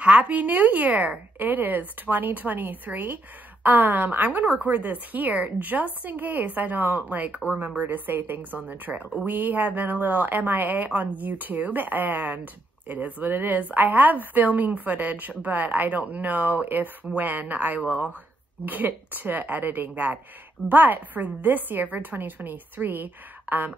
Happy New Year! It is 2023. Um, I'm going to record this here just in case I don't like remember to say things on the trail. We have been a little MIA on YouTube and it is what it is. I have filming footage, but I don't know if when I will get to editing that. But for this year, for 2023, um,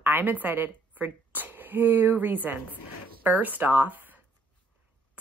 I'm excited for two reasons. First off,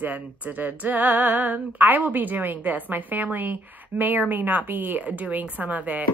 Dun, dun, dun. I will be doing this. My family may or may not be doing some of it.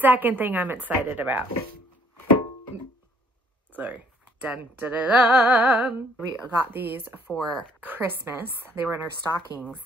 Second thing I'm excited about. Sorry. Dun, dun, dun, dun. We got these for Christmas. They were in our stockings.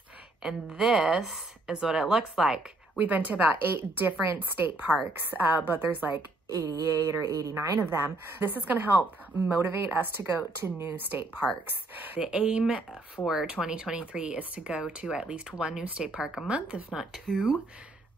And this is what it looks like. We've been to about eight different state parks, uh, but there's like 88 or 89 of them. This is gonna help motivate us to go to new state parks. The aim for 2023 is to go to at least one new state park a month, if not two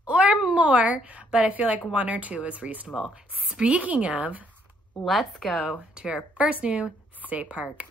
or more, but I feel like one or two is reasonable. Speaking of, let's go to our first new state park.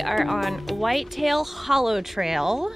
Whitetail Hollow Trail,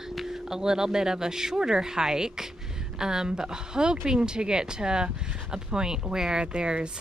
a little bit of a shorter hike, um, but hoping to get to a point where there's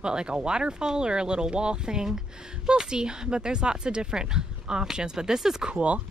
what like a waterfall or a little wall thing. We'll see, but there's lots of different options, but this is cool.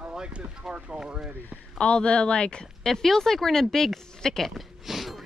I like this park already. All the like, it feels like we're in a big thicket.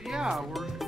Yeah, we're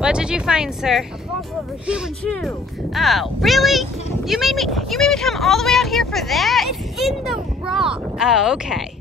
What did you find, sir? A fossil of a human shoe. Oh, really? You made me you made me come all the way out here for that? It's in the rock. Oh, okay.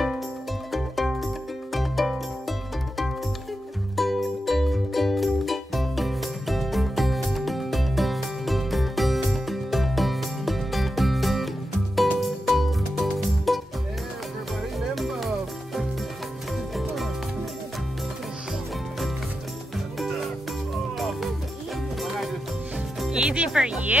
Easy for you.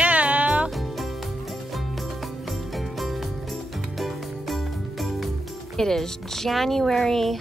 It is January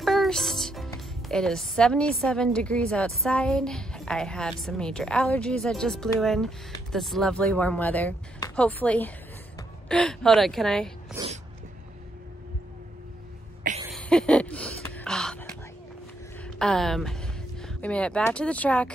1st. It is 77 degrees outside. I have some major allergies that just blew in this lovely warm weather. Hopefully, hold on, can I? oh, that light. Um, we made it back to the truck.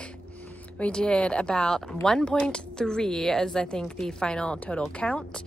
We did about 1.3 as I think the final total count.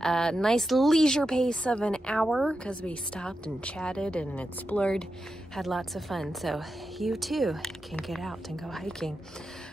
A nice leisure pace of an hour because we stopped and chatted and explored, had lots of fun. So you too can get out and go hiking.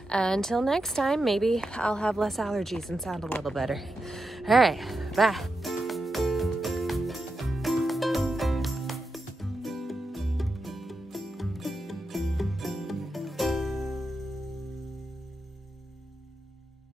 Until next time, maybe I'll have less allergies and sound a little better. All right, bye.